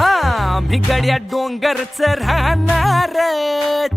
आम्ही गड्या डोंगर राहणार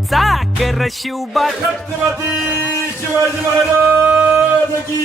चाकर शिवबा छत्रपती शिवाजी महाराज की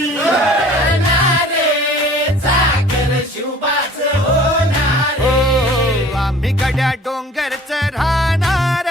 राहणार.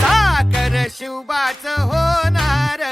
सागर शिवबाच होणार.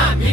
आम्ही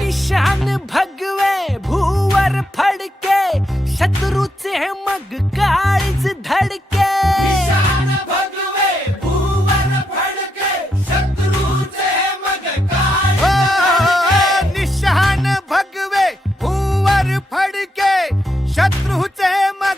निशान भगवे भूवर फडके शत्रूचे मग काळीच धडके.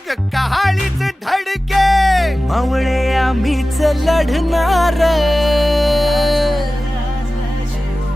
मग कहाळीच धडके. मावळे आम्हीच लढणार.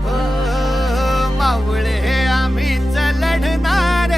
हो, मावळे आम्हीच लढणार.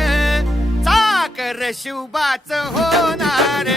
साकर शिवबाच होणार.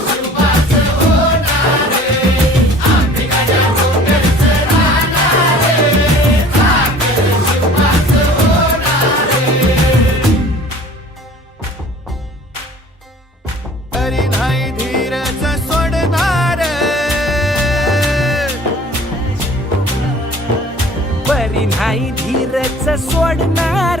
नाही धीरच सोडणार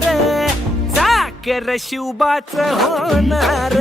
चाकर शिवबाच होणार.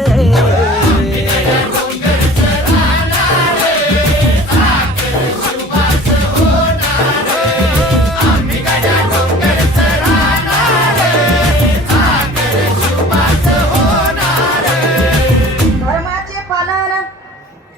धर्माचे पालन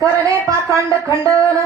करणे पाखंड खंडन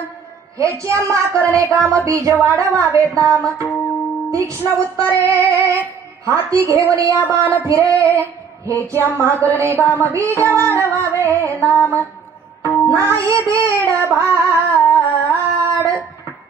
हेची अम्मा करणे काम बीज वाढवावे नाम तीक्ष्ण उत्तरे. हाती घेऊन या बाण फिरे. हेच्या अम्मा करणे काम बीज वाढवावे नाम. नाही बीड भाड.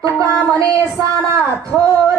तुका म्हणे साना थोर.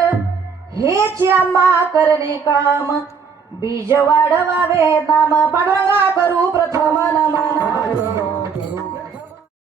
हेची अम्मा करणे काम. बीज वाढवावे नाम. पांडुरंगा